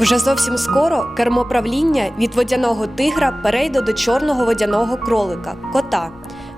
Вже зовсім скоро кермоправління від водяного тигра перейде до чорного водяного кролика кота,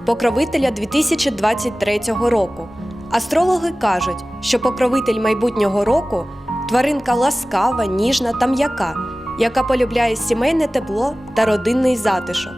покровителя 2023 року. Астрологи кажуть, що покровитель майбутнього року тваринка ласкава, ніжна та м'яка, яка полюбляє сімейне тепло та родинний затишок.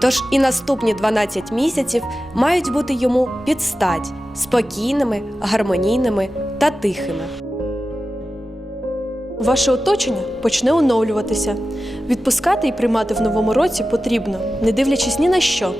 Тож і наступні 12 місяців мають бути йому під стать спокійними, гармонійними та тихими. Ваше оточення почне оновлюватися. Відпускати і приймати в новому році потрібно, не дивлячись ні на що.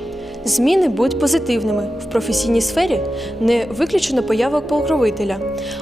Зміни будуть позитивними в професійній сфері не виключено поява покровителя,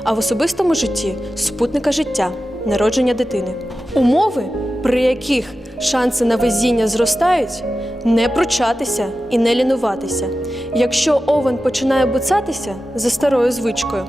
а в особистому житті спутника життя, народження дитини. Умови, при яких шанси на везіння зростають, не пручатися і не лінуватися. Якщо овен починає буцатися за старою звичкою,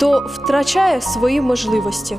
то втрачає свої можливості.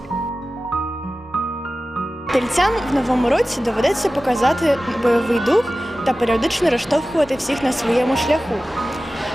Тельцям в новому році доведеться показати бойовий дух та періодично розштовхувати всіх на своєму шляху.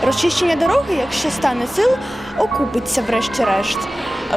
Розчищення дороги, якщо стане сил, окупиться врешті-решт.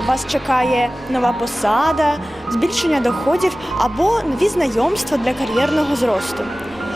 Вас чекає нова посада, збільшення доходів або нові знайомства для кар'єрного зросту.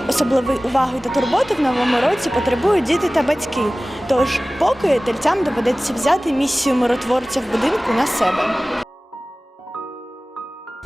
Особливої уваги та турботи в новому році потребують діти та батьки. Тож, поки тельцям доведеться взяти місію миротворця в будинку на себе.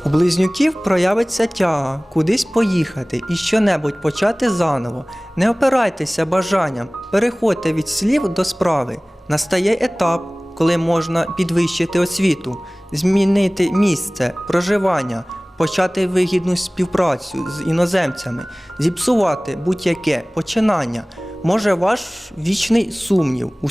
У близнюків проявиться тяга кудись поїхати і щонебудь почати заново. Не опирайтеся бажанням, переходьте від слів до справи. Настає етап, коли можна підвищити освіту, змінити місце проживання, почати вигідну співпрацю з іноземцями, зіпсувати будь-яке починання. Може ваш вічний сумнів у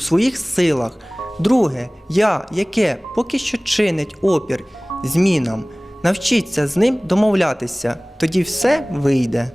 своїх силах. Друге, я, яке поки що чинить опір змінам. Навчіться з ним домовлятися, тоді все вийде.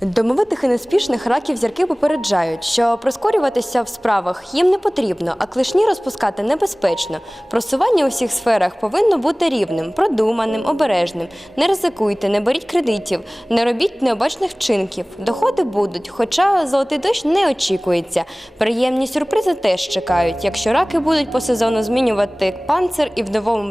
Домовитих і неспішних раків зірки попереджають, що прискорюватися в справах їм не потрібно, а клишні розпускати небезпечно. Просування у всіх сферах повинно бути рівним, продуманим, обережним. Не ризикуйте, не беріть кредитів, не робіть необачних вчинків. Доходи будуть, хоча золотий дощ не очікується. Приємні сюрпризи теж чекають, якщо раки будуть по сезону змінювати панцир і в новому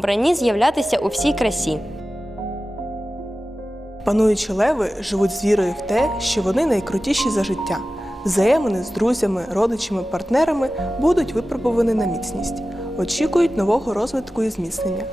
бранні з'являтися у всій красі. Пануючі леви живуть з вірою в те, що вони найкрутіші за життя. Взаємини з друзями, родичами, партнерами будуть випробувані на міцність, очікують нового розвитку і зміцнення.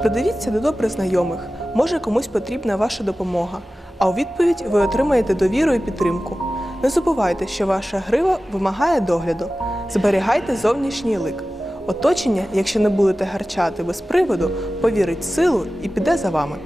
Придивіться до добрих знайомих, може комусь потрібна ваша допомога, а у відповідь ви отримаєте довіру і підтримку. Не забувайте, що ваша грива вимагає догляду. Зберігайте зовнішній лик. Оточення, якщо не будете гарчати без приводу, повірить в силу і піде за вами.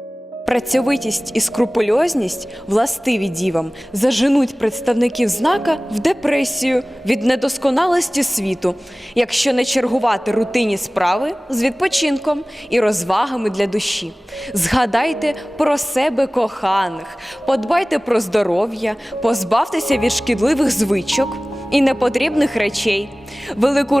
Працьовитість і скрупульозність, властиві дівам, заженуть представників знака в депресію від недосконалості світу, якщо не чергувати рутинні справи з відпочинком і розвагами для душі. Згадайте про себе коханих, подбайте про здоров'я, позбавтеся від шкідливих звичок і непотрібних речей. Велику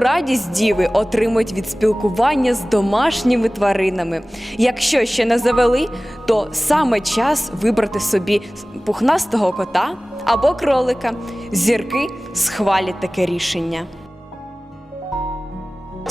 радість діви отримують від спілкування з домашніми тваринами. Якщо ще не завели, то саме час вибрати собі пухнастого кота або кролика. Зірки схвалять таке рішення.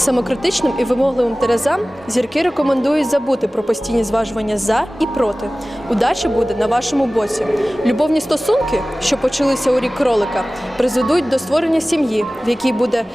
Самокритичним і вимогливим терезам зірки рекомендують забути про постійні зважування за і проти. Удача буде на вашому боці. Любовні стосунки, що почалися у рік кролика, призведуть до створення сім'ї, в якій буде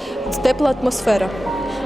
тепла атмосфера.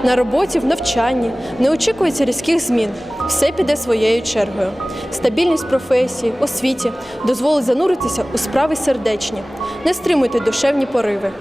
На роботі, в навчанні не очікується різких змін. Все піде своєю чергою. Стабільність професії, освіті дозволить зануритися у справи сердечні. Не стримуйте душевні пориви.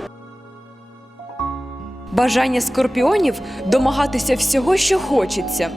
Бажання скорпіонів домагатися всього, що хочеться.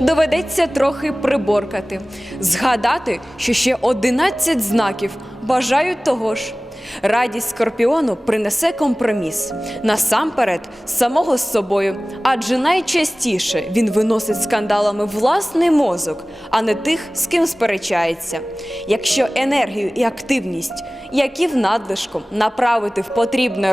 Доведеться трохи приборкати, згадати, що ще 11 знаків бажають того ж. Радість скорпіону принесе компроміс насамперед самого з собою, адже найчастіше він виносить скандалами власний мозок, а не тих, з ким сперечається. Якщо енергію і активність, які в надлишком направити в потрібне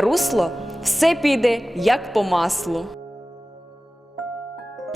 русло, все піде як по маслу.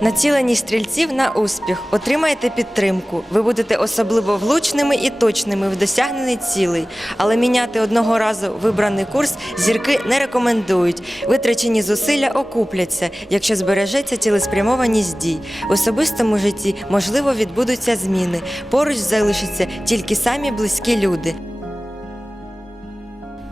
Націлені стрільців на успіх. Отримаєте підтримку. Ви будете особливо влучними і точними в досягненні цілей. Але міняти одного разу вибраний курс зірки не рекомендують. Витрачені зусилля окупляться, якщо збережеться цілеспрямованість дій. В особистому житті можливо відбудуться зміни. Поруч залишаться тільки самі близькі люди.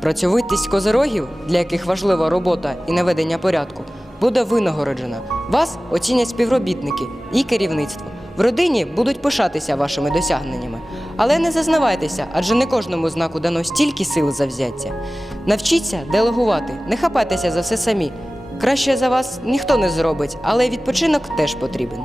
Працьовитість козорогів, для яких важлива робота і наведення порядку, буде винагороджена. Вас оцінять співробітники і керівництво. В родині будуть пишатися вашими досягненнями. Але не зазнавайтеся, адже не кожному знаку дано стільки сил завзяття. Навчіться делегувати, не хапайтеся за все самі. Краще за вас ніхто не зробить, але відпочинок теж потрібен.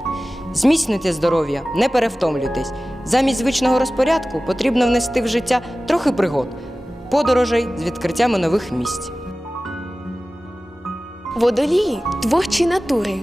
Зміцнюйте здоров'я, не перевтомлюйтесь. Замість звичного розпорядку потрібно внести в життя трохи пригод, подорожей з відкриттями нових місць. Водолії творчі натури.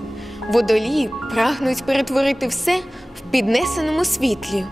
Водолії прагнуть перетворити все в піднесеному світлі.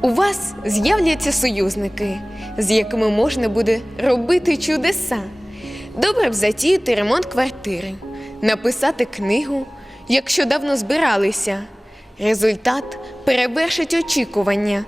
У вас з'являться союзники, з якими можна буде робити чудеса. Добре б затіяти ремонт квартири, написати книгу, якщо давно збиралися. Результат перевершить очікування,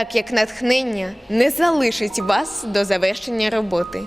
так як натхнення не залишить вас до завершення роботи.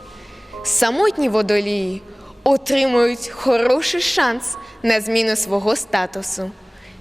Самотні водолії отримують хороший шанс на зміну свого статусу.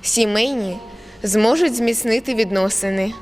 Сімейні зможуть зміцнити відносини.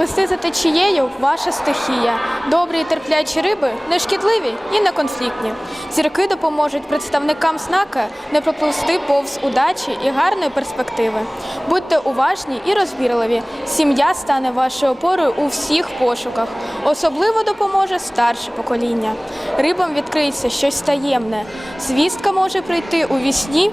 Плисти за течією ваша стихія. Добрі і терплячі риби не шкідливі і не конфліктні. Зірки допоможуть представникам знака не проплисти повз удачі і гарної перспективи. Будьте уважні і розбірливі. Сім'я стане вашою опорою у всіх пошуках. Особливо допоможе старше покоління. Рибам відкриється щось таємне. Звістка може прийти у вісні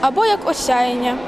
або як осяяння.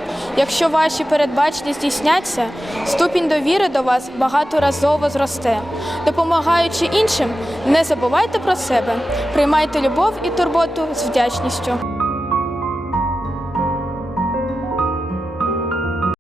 Якщо ваші передбачення здійсняться, ступінь довіри до вас багаторазово зросте. Допомагаючи іншим, не забувайте про себе, приймайте любов і турботу з вдячністю.